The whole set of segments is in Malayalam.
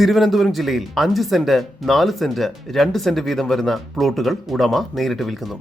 തിരുവനന്തപുരം ജില്ലയിൽ അഞ്ച് സെന്റ് നാല് സെന്റ് രണ്ട് സെന്റ് വീതം വരുന്ന പ്ലോട്ടുകൾ ഉടമ നേരിട്ട് വിൽക്കുന്നു.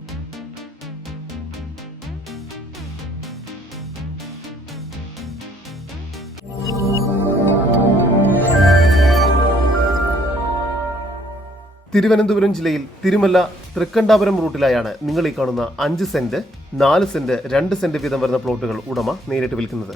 തിരുവനന്തപുരം ജില്ലയിൽ തിരുമല തൃക്കണ്ടാപുരം റൂട്ടിലായാണ് നിങ്ങൾ ഈ കാണുന്ന അഞ്ച് സെന്റ് നാല് സെന്റ് രണ്ട് സെന്റ് വീതം വരുന്ന പ്ലോട്ടുകൾ ഉടമ നേരിട്ട് വിൽക്കുന്നത്.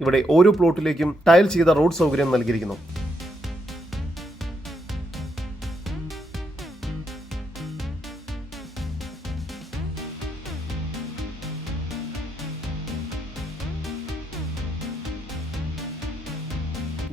ഇവിടെ ഓരോ പ്ലോട്ടിലേക്കും ടൈൽ ചെയ്ത റോഡ് സൗകര്യം നൽകിയിരിക്കുന്നു.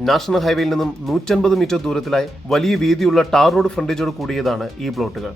നാഷണൽ ഹൈവേയിൽ നിന്നും നൂറ്റൻപത് മീറ്റർ ദൂരത്തിലായി വലിയ വീതിയുള്ള ടാർ റോഡ് ഫ്രണ്ടേജോട് കൂടിയതാണ് ഈ പ്ലോട്ടുകൾ.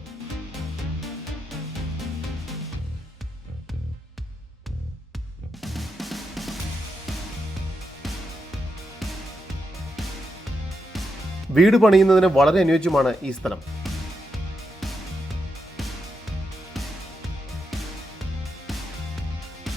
വീട് പണിയുന്നതിന് വളരെ അനുയോജ്യമാണ് ഈ സ്ഥലം.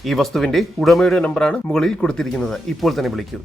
ഈ വസ്തുവിന്റെ ഉടമയുടെ നമ്പറാണ് മുകളിൽ കൊടുത്തിരിക്കുന്നത്. ഇപ്പോൾ തന്നെ വിളിക്കൂ.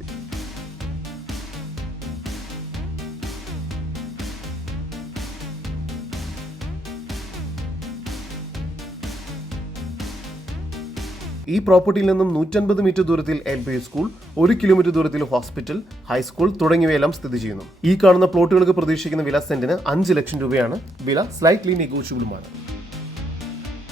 ഈ പ്രോപ്പർട്ടിയിൽ നിന്നും നൂറ്റൻപത് മീറ്റർ ദൂരത്തിൽ എൽ പി സ്കൂൾ ഒരു കിലോമീറ്റർ ദൂരത്തിൽ ഹോസ്പിറ്റൽ ഹൈസ്കൂൾ തുടങ്ങിയവയെല്ലാം സ്ഥിതി ചെയ്യുന്നു. ഈ കാണുന്ന പ്ലോട്ടുകൾക്ക് പ്രതീക്ഷിക്കുന്ന വില സെന്റിന് അഞ്ച് ലക്ഷം രൂപയാണ്. വില സ്ലൈറ്റ്ലി നെഗോഷ്യബിളുമാണ്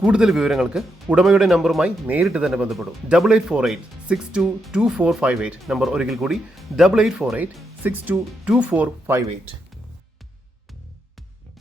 കൂടുതൽ വിവരങ്ങൾക്ക് ഉടമയുടെ നമ്പറുമായി നേരിട്ട് തന്നെ ബന്ധപ്പെടും. Double eight four eight six two two four five eight number ഒരിക്കൽ കൂടി double eight four eight six two two four five eight